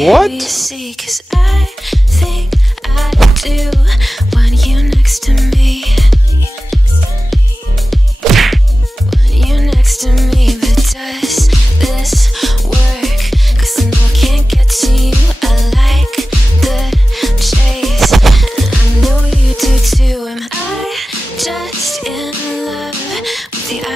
What?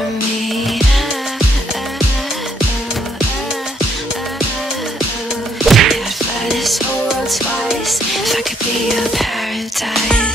I'd fly this whole world twice if I could be a paradise.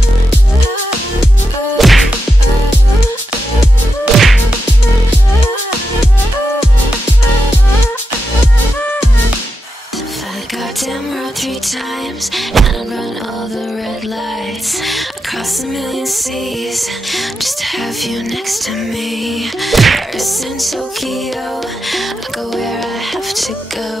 damn three times and run all the red lights across a million seas just to have you next to me. Paris and Tokyo, I go where I have to go.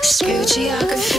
Screw geography.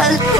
Over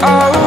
Oh,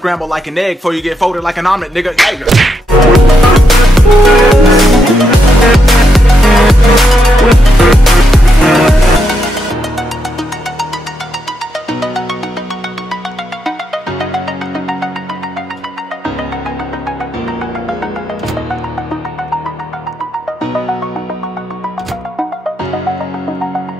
scramble like an egg before you get folded like an omelet, nigga.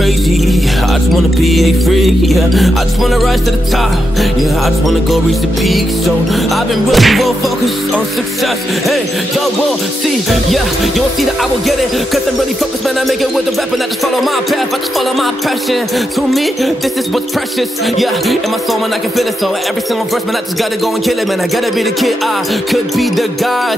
Crazy. I wanna be a freak. Yeah, I just wanna rise to the top. Yeah, I just wanna go reach the peak. So I've been really well focused on success. Hey, y'all will see. Yeah, you will see that I will get it. Cause I'm really focused, man. I make it with the rap, and I just follow my path. I just follow my passion. To me, this is what's precious. Yeah, in my soul, man, I can feel it. So every single verse, man, I just gotta go and kill it, man. I gotta be the kid. I could be the guy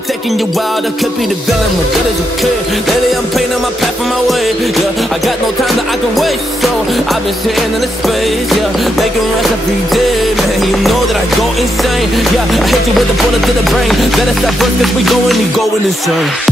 taking you wild. I could be the villain, but good as a kid. Lately, I'm painting my path on my way. Yeah, I got no time that I can waste. So I've been sitting in the space. Yeah, making rest every day, man. You know that I go insane. Yeah, I hit you with a bullet to the brain. Let us stop first, cause we going and going insane.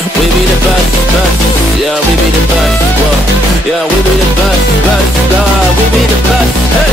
We be the best, best. Yeah, we be the best, whoa. Yeah, we be the best, best. Nah, we be the best, hey.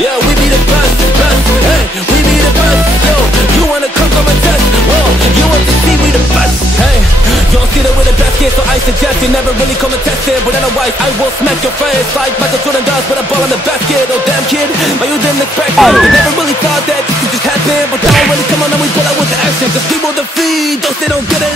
Yeah, we be the best, best. Hey, we be the best, yo You wanna come on my test, whoa You want to see we the best, hey don't see that we're the best kid, so I suggest you never really come and test it. But otherwise, I will smack your face Like Michael Jordan does with a ball in the basket. Oh damn kid, but you didn't expect it. You never really thought that this could just happen But now really come on and we pull out with the action. We will defeat those they don't get it